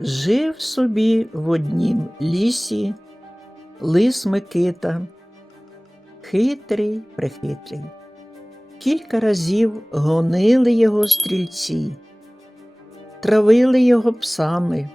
Жив собі в однім лісі лис Микита, хитрий, прихитрий. Кілька разів гонили його стрільці, травили його псами,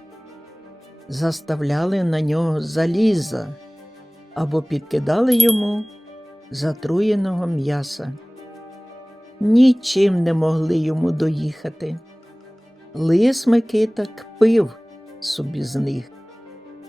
заставляли на нього заліза або підкидали йому затруєного м'яса. Нічим не могли йому доїхати. Лис Микита кпив собі з них,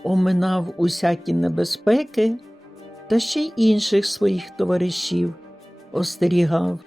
оминав усякі небезпеки та ще й інших своїх товаришів остерігав.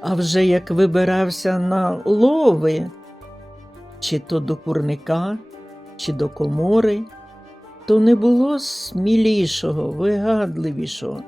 А вже як вибирався на лови, чи то до курника, чи до комори, то не було смілішого, вигадливішого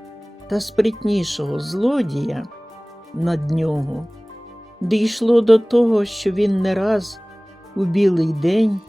та спритнішого злодія над нього. Дійшло до того, що він не раз у білий день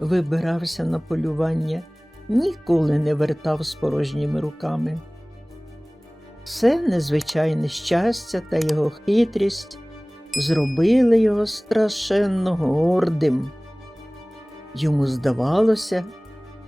вибирався на полювання, ніколи не вертав з порожніми руками. Все незвичайне щастя та його хитрість зробили його страшенно гордим. Йому здавалося,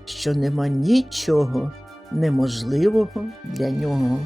що нема нічого неможливого для нього.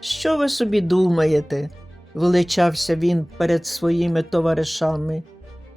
Що ви собі думаєте? величався він перед своїми товаришами.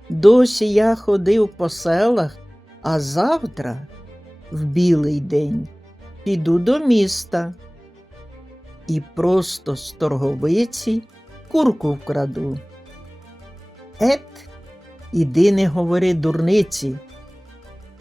Досі я ходив по селах, а завтра, в білий день, піду до міста і просто з торговиці курку вкраду. Ет, іди не говори дурниці,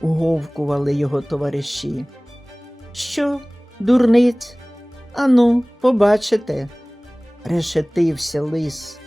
уговкували його товариші. Що, дурниць? Ану, побачите, решетився лис.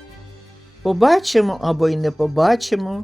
Побачимо або й не побачимо.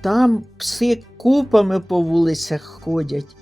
Там пси купами по вулицях ходять,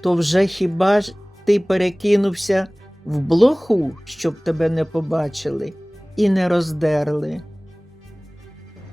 то вже хіба ж ти перекинувся в блоху, щоб тебе не побачили і не роздерли.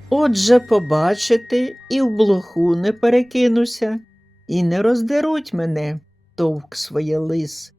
Отже, побачити і в блоху не перекинуся, і не роздеруть мене, товк своє лис.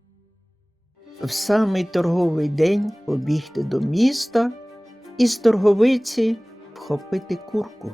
В самий торговий день побігти до міста і з торговиці вхопити курку.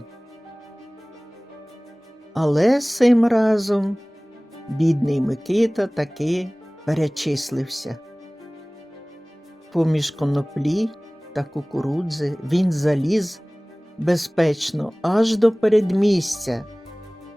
Але цим разом бідний Микита таки перечислився. Поміж коноплі та кукурудзи він заліз безпечно аж до передмістя,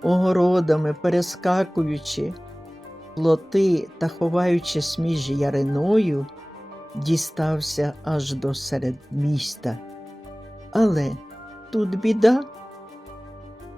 огородами перескакуючи, плоти та ховаючись між яриною, дістався аж до середмістя. Але тут біда.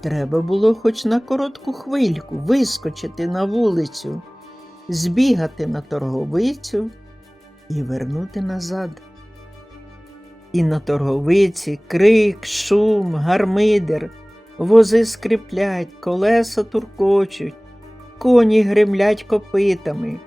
Треба було хоч на коротку хвильку вискочити на вулицю, збігати на торговицю і вернути назад. І на торговиці крик, шум, гармидер, вози скриплять, колеса туркочуть, коні гремлять копитами,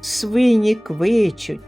свині квичуть,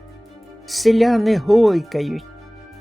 селяни гойкають.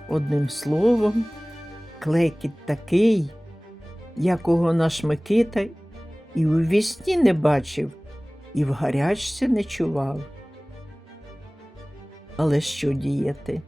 Одним словом, клекіт такий, якого наш Микита і у вісні не бачив, і в гарячці не чував. Але що діяти?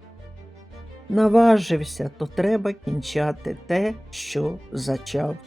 Наважився, то треба кінчати те, що зачав.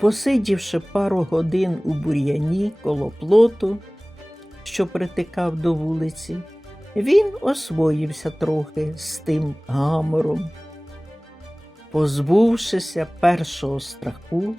Посидівши пару годин у бур'яні коло плоту, що притикав до вулиці, він освоївся трохи з тим гамором. Позбувшися першого страху,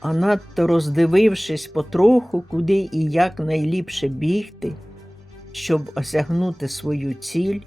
а надто роздивившись потроху, куди і як найліпше бігти, щоб осягнути свою ціль,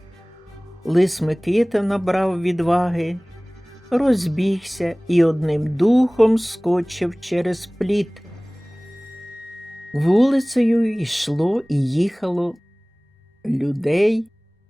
лис Микита набрав відваги, розбігся і одним духом скочив через пліт. Вулицею йшло і їхало людей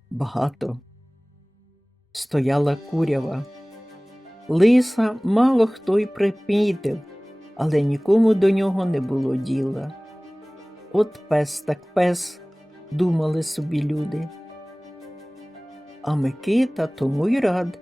багато. Стояла курява. Лиса мало хто й припітив, але нікому до нього не було діла. От пес так пес, думали собі люди. А Микита тому й рад,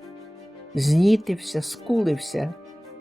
знітився, скулився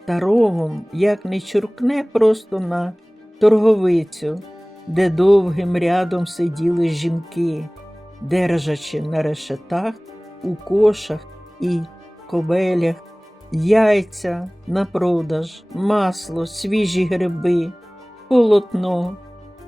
та рогом, як не чуркне просто на торговицю, де довгим рядом сиділи жінки, держачи на решетах, у кошах і кобелях яйця на продаж, масло, свіжі гриби, полотно,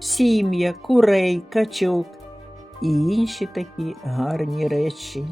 сім'я, курей, качок і інші такі гарні речі.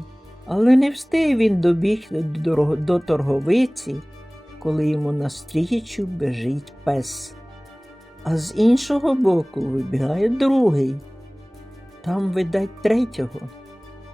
Але не встиг він добігти до, торговиці, коли йому навстрічу бежить пес. А з іншого боку вибігає другий. Там, видать, третього.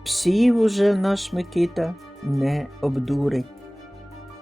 Псів уже наш Микита не обдурить.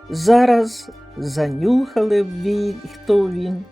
Зараз занюхали він, хто він,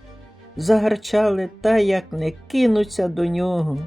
загарчали та як не кинуться до нього.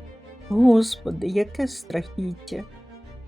Господи, яке страхіття!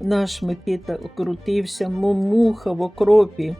Наш Микита окрутився, мов муха в окропі.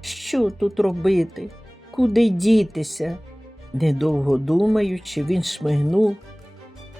Що тут робити? Куди дітися? Недовго думаючи, він шмигнув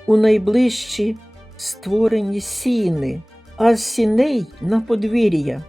у найближчі створені сіни, а з сіней на подвір'я.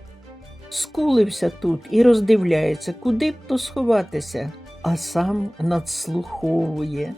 Скулився тут і роздивляється, куди б то сховатися, а сам надслуховує,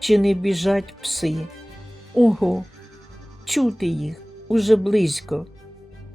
чи не біжать пси. Ого, чути їх уже близько.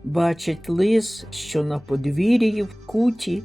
Бачить лис, що на подвір'ї в куті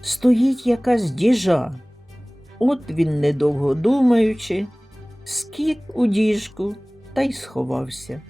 стоїть якась діжа. От він, недовго думаючи, скік у діжку та й сховався.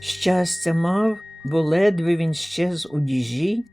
Щастя мав, бо ледве він щез у діжі,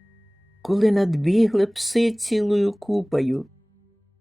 коли надбігли пси цілою купою,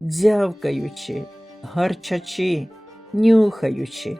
дзявкаючи, гарчачи, нюхаючи.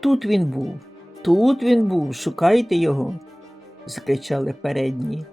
Тут він був, тут він був, шукайте його, закричали передні.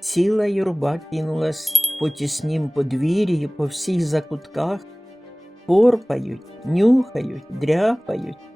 Ціла юрба кинулась по тіснім подвір'ї, по всіх закутках, порпають, нюхають, дряпають.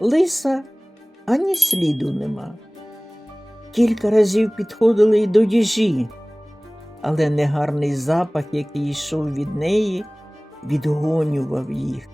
Лиса ані сліду нема. Кілька разів підходили й до діжі, але негарний запах, який йшов від неї, відгонював їх.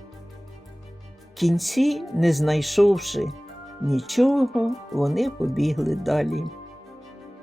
В кінці, не знайшовши нічого, вони побігли далі.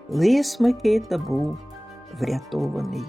Лис Микита був врятований,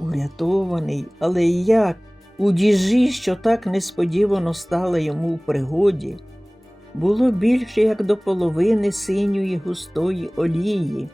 урятований, але як у діжі, що так несподівано стала йому в пригоді, було більше як до половини синьої густої олії,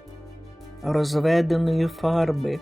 розведеної фарби.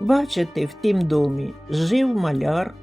Бачите, в тім домі жив маляр,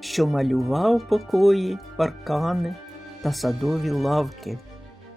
що малював покої, паркани та садові лавки.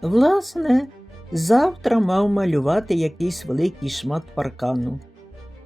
Власне, завтра мав малювати якийсь великий шмат паркану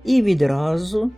і відразу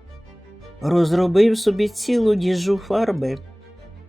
розробив собі цілу діжу фарби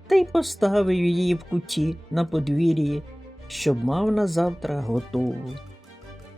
та й поставив її в куті на подвір'ї, щоб мав на завтра готову.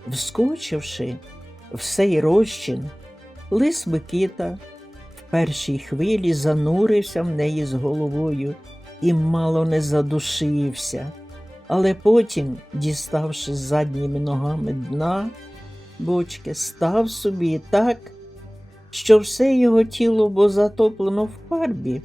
Вскочивши в сей розчин, лис Микита в першій хвилі занурився в неї з головою і мало не задушився, але потім, діставши задніми ногами дна, бочки, став собі так, що все його тіло було затоплено в фарбі,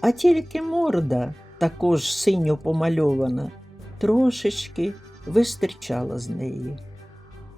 а тільки морда, також синьо помальована, трошечки вистирчала з неї.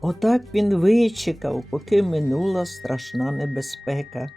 Отак він вичекав, поки минула страшна небезпека.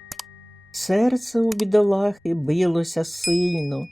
Серце у бідолахи билося сильно.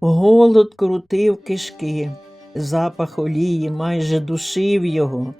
Голод крутив кишки, запах олії майже душив його.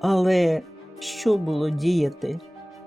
Але що було діяти?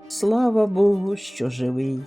Слава Богу, що живий.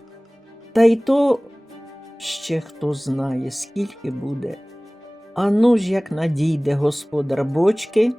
Та й то ще хто знає, скільки буде. А ну ж як надійде господар бочки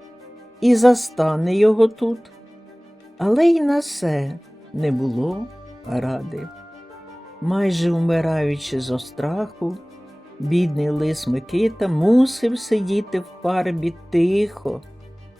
і застане його тут. Але й на все не було ради. Майже вмираючи з остраху, бідний лис Микита мусив сидіти в парбі тихо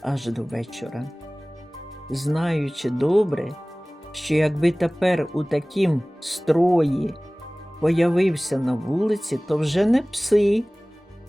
аж до вечора. Знаючи добре, що якби тепер у такім строї появився на вулиці, то вже не пси,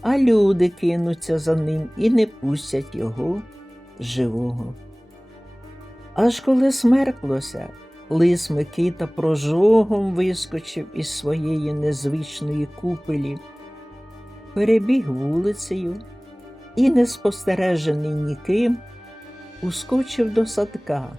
а люди кинуться за ним і не пустять його живого. Аж коли смерклося, лис Микита прожогом вискочив із своєї незвичної купелі, перебіг вулицею і, неспостережений ніким, ускочив до садка,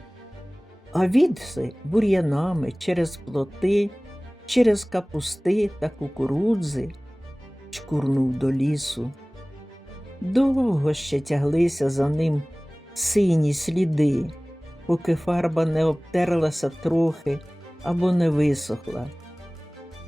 а відси бур'янами через плоти, через капусти та кукурудзи чкурнув до лісу. Довго ще тяглися за ним сині сліди, поки фарба не обтерлася трохи або не висохла.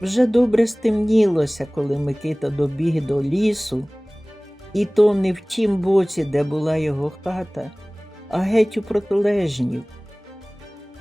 Вже добре стемнілося, коли Микита добіг до лісу, і то не в тім боці, де була його хата, а геть у протилежній.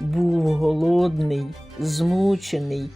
Був голодний, змучений,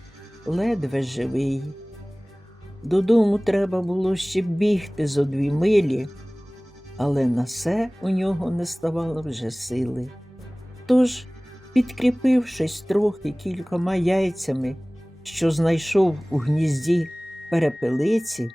ледве живий. Додому треба було ще бігти зо дві милі, але на все у нього не ставало вже сили. Тож, підкріпившись трохи кількома яйцями, що знайшов у гнізді перепелиці,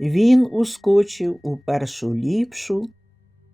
він ускочив у першу ліпшу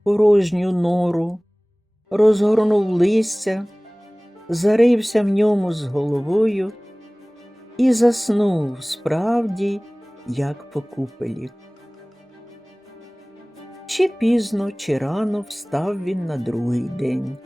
порожню нору, розгорнув листя, зарився в ньому з головою і заснув справді, як по купелі. Чи пізно, чи рано встав він на другий день.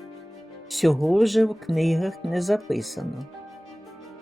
Цього вже в книгах не записано.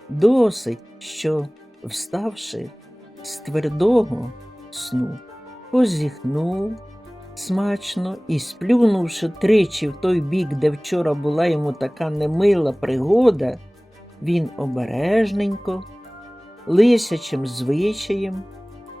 Досить, що, вставши з твердого сну, позіхнув смачно і, сплюнувши тричі в той бік, де вчора була йому така немила пригода, він обережненько, лисячим звичаєм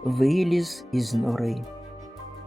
виліз із нори.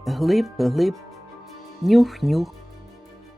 Глиб, глиб, нюх-нюх,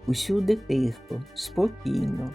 усюди тихо, спокійно,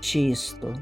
чисто.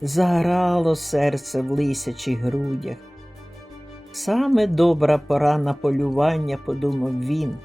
Заграло серце в лисячих грудях. Саме добра пора на полювання, подумав він,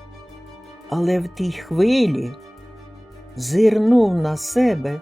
але в тій хвилі зирнув на себе,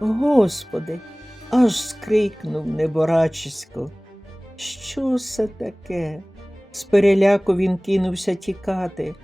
Господи, аж скрикнув неборачисько. Що це таке? З переляку він кинувся тікати.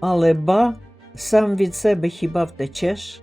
Але ба, сам від себе хіба втечеш?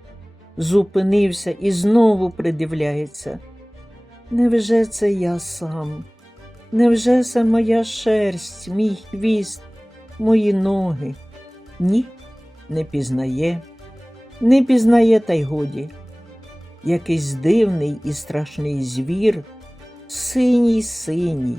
Зупинився і знову придивляється. Невже це я сам? Невже це моя шерсть, мій хвіст, мої ноги? Ні, не пізнає, не пізнає, та й годі. Якийсь дивний і страшний звір, синій синій,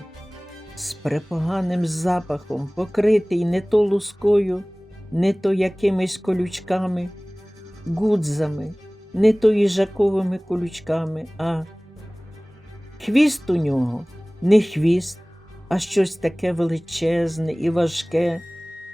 з препоганим запахом, покритий не то лускою, не то якимись колючками, гудзами, не то їжаковими колючками, а хвіст у нього не хвіст, а щось таке величезне і важке,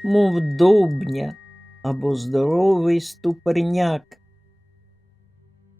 мов довбня або здоровий ступерняк.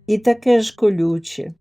І таке ж колюче.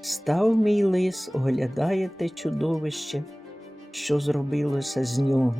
Став мій лис, оглядає те чудовище, що зробилося з нього,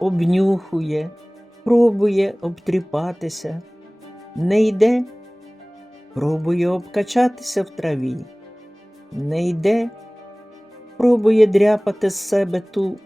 обнюхує, пробує обтріпатися, не йде, пробує обкачатися в траві, не йде, пробує дряпати з себе ту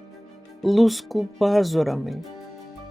луску пазурами,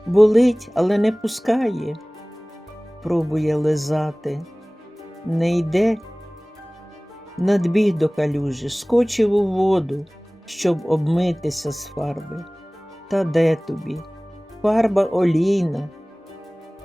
болить, але не пускає, пробує лизати, не йде, надбіг до калюжі, скочив у воду, щоб обмитися з фарби. Та де тобі? Фарба олійна.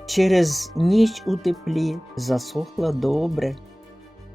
Через ніч у теплі засохла добре,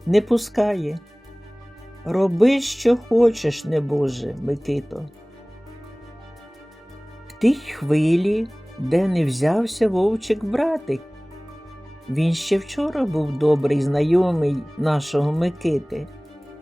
не пускає. Роби, що хочеш, небоже, Микито. В тій хвилі, де не взявся вовчик братик. Він ще вчора був добрий знайомий нашого Микити,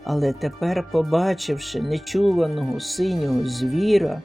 але тепер, побачивши нечуваного синього звіра,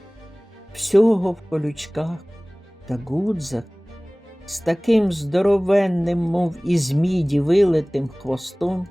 всього в колючках та гудзах, з таким здоровенним, мов із міді вилитим хвостом,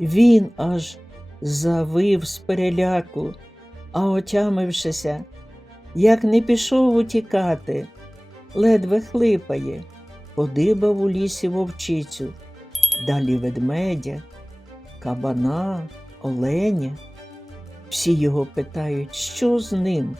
він аж завив з переляку, а отямившися, як не пішов утікати, ледве хлипає, подибав у лісі вовчицю, далі ведмедя, кабана, оленя. Всі його питають, що з ним,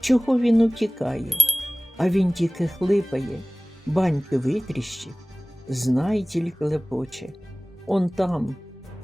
чого він утікає, а він тільки хлипає, баньки витріщив, знай тільки лепоче. Он там,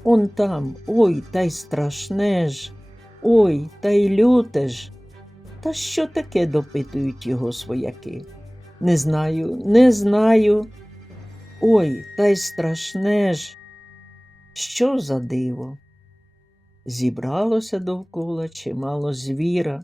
Он там, ой, та й страшне ж, ой, та й люте ж. Та що таке допитують його свояки? Не знаю, не знаю. Ой, та й страшне ж. Що за диво? Зібралося довкола чимало звіра,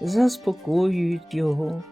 заспокоюють його,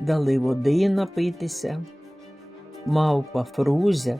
дали води напитися. Мавпа Фрузя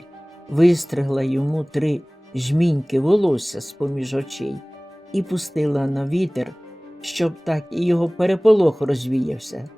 вистригла йому три жміньки волосся з поміж очей і пустила на вітер, щоб так і його переполох розвіявся.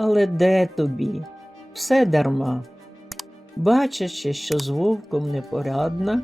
Але де тобі? Все дарма. Бачачи, що з вовком непорядна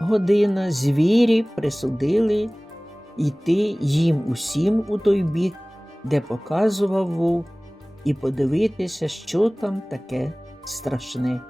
година, звірі присудили йти їм усім у той бік, де показував вовк, і подивитися, що там таке страшне.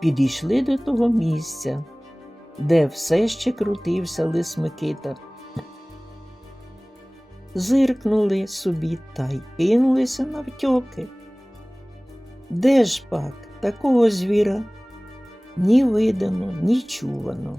Підійшли до того місця, де все ще крутився лис Микита. Зиркнули собі та й кинулися навтьоки. Де ж пак такого звіра ні видано, ні чувано.